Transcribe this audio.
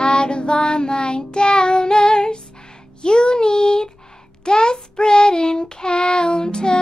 out of online downers. You need desperate encounters.